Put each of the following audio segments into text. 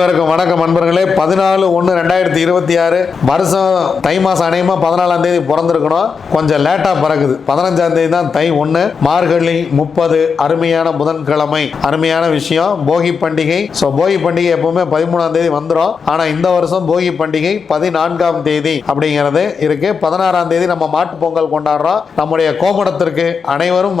வணக்கம் வணக்கம் நண்பர்களே. பதினாலு ஒன்று ரெண்டாயிரத்தி இருபத்தி ஆறு வருஷம் தை மாதம் அநேகமாக பதினாலாம் தேதி பிறந்திருக்கணும். கொஞ்சம் லேட்டாக பிறகுது பதினஞ்சாம் தேதி தான் தை ஒன்று மார்கழி முப்பது அருமையான புதன்கிழமை. அருமையான விஷயம். போகி பண்டிகை. ஸோ போகி பண்டிகை எப்பவுமே பதிமூணாம் தேதி வந்துடும் ஆனால் இந்த வருஷம் போகி பண்டிகை பதினான்காம் தேதி அப்படிங்கிறது இருக்கு. பதினாறாம் தேதி நம்ம மாட்டு பொங்கல் கொண்டாடுறோம். நம்முடைய கோமடத்திற்கு அனைவரும்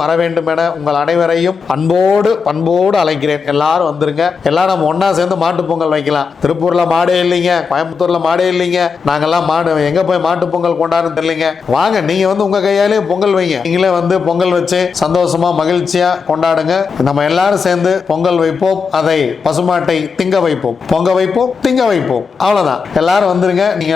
வர வேண்டும் என உங்கள் அனைவரையும் அன்போடு பண்போடு அழைக்கிறேன். எல்லாரும் வந்துருங்க. எல்லாரும் நம்ம ஒன்னா சேர்ந்து மாட்டு பொங்கல் வைக்கலாம். திருப்பூர்ல மாடே இல்லைங்க. கோயம்புத்தூர்ல மாடே இல்லைங்க. நாங்கெல்லாம் மாடு எங்க போய் மாட்டு பொங்கல் கொண்டாடுறது இல்லைங்க வாங்க நீங்க வந்து உங்க கையாலே பொங்கல் வைங்க. நீங்களே வந்து பொங்கல் வச்சு சந்தோஷமா மகிழ்ச்சியா கொண்டாடுங்க. நம்ம எல்லாரும் சேர்ந்து பொங்கல் வைப்போம். அதை பசுமாட்டை திங்க வைப்போம். பொங்க வைப்போம் திங்க வைப்போம். அவ்வளவுதான். எல்லாரும் வந்துருங்க. நீங்க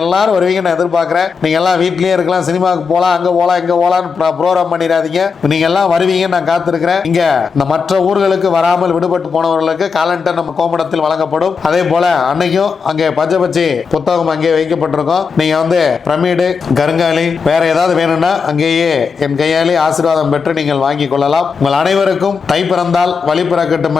எல்லாரும் வருவீங்க நான் எதிர்பார்க்கிறேன். நீங்க எல்லாம் வீட்லயே இருக்கலாம் சினிமாவுக்கு போலாம் அங்க போலாம் இங்க போலாம்னு ப்ரோக்ராம் பண்ணிடாதீங்க. நீங்க எல்லாம் வருவீங்க நான் காத்திருக்கிறேன். இங்க இந்த மற்ற ஊர்களுக்கு வராமல் விடுபட்டு போனவர்களுக்கு காலண்டர் நம்ம கோமடத்தில் வழங்கப்படும். அதே அதே போல அன்னைக்கும் அங்கே பச்சை புத்தகம் அங்கே வைக்கப்பட்டிருக்கும். நீங்கள் வந்து பிரமிடு கருங்காலி வேற ஏதாவது வேணும்னா அங்கேயே என் கையாலே ஆசீர்வாதம் பெற்று நீங்கள் வாங்கிக் கொள்ளலாம். உங்கள் அனைவருக்கும் தை பிறந்தால் வழி பிறக்கட்டும்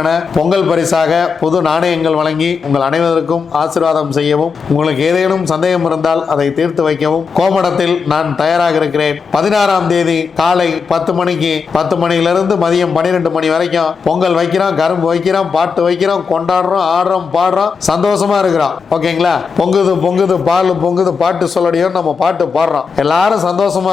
என பொங்கல் பரிசாக புது நாணயங்கள் வழங்கி உங்கள் அனைவருக்கும் ஆசீர்வாதம் செய்யவும் உங்களுக்கு ஏதேனும் சந்தேகம் இருந்தால் அதை தீர்த்து வைக்கவும். கோமடத்தில் நான் தயாராக இருக்கிறேன். பதினாறாம் தேதி காலை பத்து மணிக்கு பத்து மணியிலிருந்து மதியம் பன்னிரெண்டு மணி வரைக்கும் பொங்கல் வைக்கிறோம் கரும்பு வைக்கிறோம் பாட்டு வைக்கிறோம் கொண்டாடுறோம் ஆடுறோம் பாடுறோம். சந்தோஷமா இருக்கிறோம் ஓகேங்களா? பொங்குது பொங்குது பால் பொங்குது பாட்டு சொல்லடியும் நம்ம பாட்டு பாடுறோம். எல்லாரும் சந்தோஷமா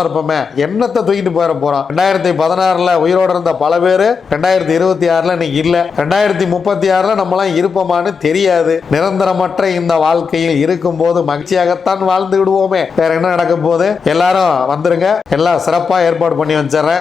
இருப்போமே. என்னத்தை தூக்கிட்டு போயிட போறோம்? ரெண்டாயிரத்தி பதினாறுல உயிரோடு இருந்த பல பேர் ரெண்டாயிரத்தி இருபத்தி ஆறுல இன்னைக்கு இல்ல. ரெண்டாயிரத்தி முப்பத்தி ஆறுல நம்மளாம் இருப்போமான்னு தெரியாது. நிரந்தரமற்ற இந்த வாழ்க்கையில் இருக்கும் போது மகிழ்ச்சியாகத்தான் வாழ்ந்து விடுவோமே. வேற என்ன நடக்க போகுது? எல்லாரும் வந்துருங்க. எல்லாம் சிறப்பா ஏற்பாடு பண்ணி வச்சிடுறேன்.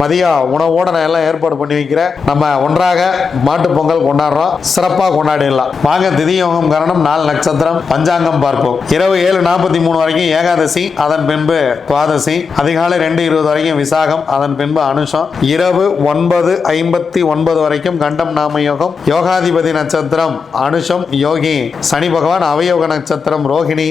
மதியம் உணவோட நான் எல்லாம் ஏற்பாடு பண்ணி வைக்கிறேன். நம்ம ஒன்றாக மாட்டு பொங்கல் கொண்டாடுறோம். சிறப்பாக கொண்டாடிடலாம். வாங்க திதியோகம் கரணம் நாலு நட்சத்திரம் பஞ்சாங்கம் பார்ப்போம். இரவு ஏழு நாற்பத்தி மூணு வரைக்கும் ஏகாதசி அதன் பின்பு துவாதசி அதிகாலை ரெண்டு இருபது வரைக்கும் விசாகம் அதன் பின்பு அனுஷம். இரவு ஒன்பது ஐம்பத்தி ஒன்பது வரைக்கும் கண்டம் நாம யோகம் யோகாதிபதி நட்சத்திரம் அனுஷம் யோகி சனி பகவான் அவயோக நட்சத்திரம் ரோஹிணி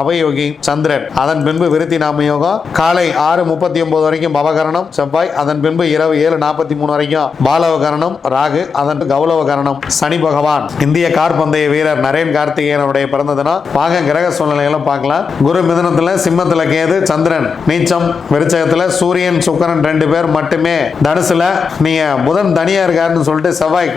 அவயோகி சந்திரன். அதன் பின்பு விருத்தி நாம யோகம் காலை ஆறு முப்பத்தி ஒன்பது வரைக்கும் பவகரணம் செவ்வாய். அதன் பின்பு இரவு ஏழு நாற்பத்தி மூணு வரைக்கும் பாலவகரணம் ராகு. அதன் கௌலவ கரணம் சனி பகவான். இந்திய கார்பந்தய வீரர் நரேன் கார்த்திகேயனுடைய பிறந்த தினம். வாங்க கிரக சூழ்நிலைகளும் பார்க்கலாம். குரு மிதனத்தில் சிம்மத்தில் கேது சந்திரன் நீச்சம் விருச்சகத்துல சூரியன் சுக்கரன் ரெண்டு பேர் மட்டுமே. தனுசுல நீங்க புதன் தனியா இருக்காருன்னு சொல்லிட்டு செவ்வாய்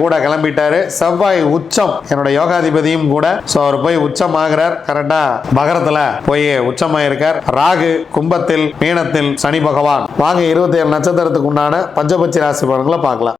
கூட கிளம்பிட்டாரு. செவ்வாய் உச்சம் என்னோட யோகாதிபதியும் கூட. ஸோ அவர் போய் உச்சம் ஆகிறார். கரெக்டா மகரத்துல போய் உச்சமாயிருக்கார் ராகு கும்பத்தில் மீனத்தில் சனி பகவான். வாங்க இருபத்தி ஏழு நட்சத்திரத்துக்கு உண்டான பஞ்சபட்சி ராசி பலன்களை பார்க்கலாம்.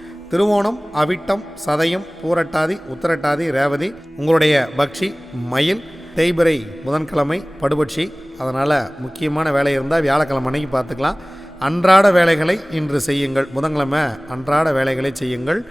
திருவோணம் அவிட்டம் சதயம் பூரட்டாதி உத்தரட்டாதி ரேவதி உங்களுடைய பக்ஷி மயில் தேய்பிரை புதன்கிழமை படுபட்சி. அதனால் முக்கியமான வேலை இருந்தால் வியாழக்கிழமை அன்னைக்கு பார்த்துக்கலாம். அன்றாட வேலைகளை இன்று செய்யுங்கள். புதன்கிழமை அன்றாட வேலைகளை செய்யுங்கள்.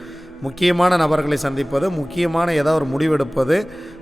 முக்கியமான நபர்களை சந்திப்பது முக்கியமான ஏதாவது ஒரு முடிவெடுப்பது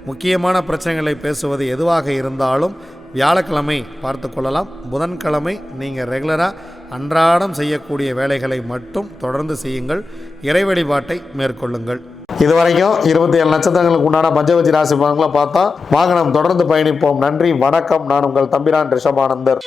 முக்கியமான பிரச்சனைகளை பேசுவது எதுவாக இருந்தாலும் வியாழக்கிழமை பார்த்து கொள்ளலாம். புதன்கிழமை நீங்கள் ரெகுலராக அன்றாடம் செய்யக்கூடிய வேலைகளை மட்டும் தொடர்ந்து செய்யுங்கள். இறை வழிபாட்டை மேற்கொள்ளுங்கள். இதுவரைக்கும் இருபத்தி ஏழு நட்சத்திரங்களுக்கு உண்டான பஞ்சவச்சி ராசி பலன்களை பார்த்தா வாகனம் தொடர்ந்து பயணிப்போம். நன்றி வணக்கம். நான் உங்கள் தம்பிரான் ரிஷபானந்தர்.